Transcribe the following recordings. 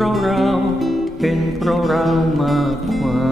ราะเรา เป็นเพราะเรามากกว่า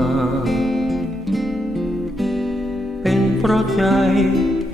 เป็นเพราะใจ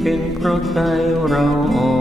เป็นเพราะใจเราอ่อ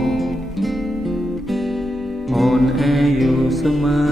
นอ่อนแออยู่เสมอ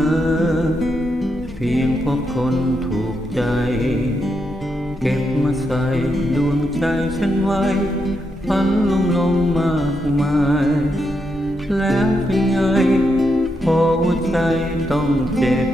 เพียงพราะคนถูกใจ เก็บมาใส่ดวงใจฉันไว้ฝันลมลมมากมาย แล้วเป็นไง ใจต้องเจ็บ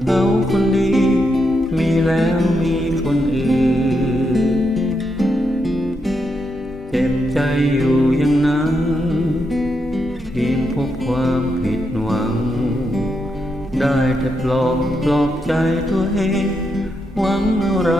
เขาคนดี มีแล้วมีคนอื่น เจ็บใจอยู่อย่างนั้นเพียงพบความผิดหวัง ได้แต่ปลอบปลอบใจตัวเอง หวังอะไร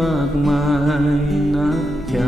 มากมายนักใจ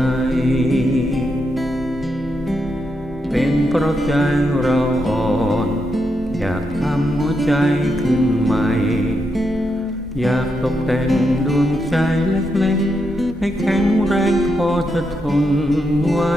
เป็นเพราะใจเราอ่อน อยากทำหัวใจขึ้นใหม่ อยากตกแต่งดวงใจเล็กๆ ให้แข็งแรงพอจะทนไว้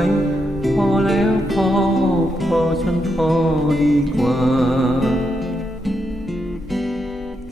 พอแล้วพอ พอฉันพอดีกว่า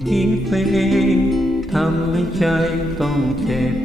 คิดไปเองทำให้ใจต้องเจ็บ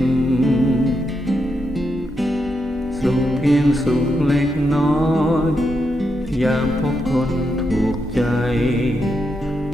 สุข เพียงสุขเล็กน้อยยามพบคนถูกใจ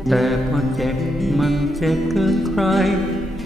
แต่พอเจ็บมันเจ็บเกินใคร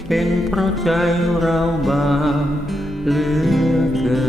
เป็นเพราะใจเราบางเหลือเกิน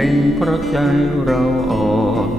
เป็นเพราะใจเราอ่อน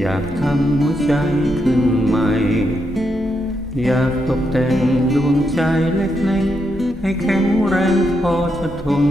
อยากทำหัวใจขึ้นใหม่ อยากตกแต่งดวงใจเล็กๆ ให้แข็งแรงพอจะทน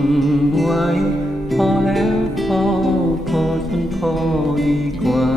ไว้ พอแล้วพอพอฉันพอดีกว่า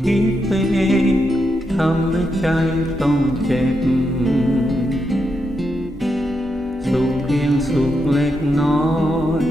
คิดไปเองทำให้ใจต้องเจ็บ สุขเพียงสุขเล็กน้อย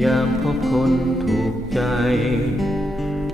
อยากพบคนถูกใจ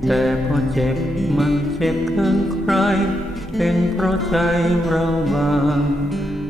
แต่พอเจ็บมันเจ็บเกินใคร เป็นเพราะใจเราบาง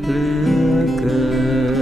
เหลือเกิน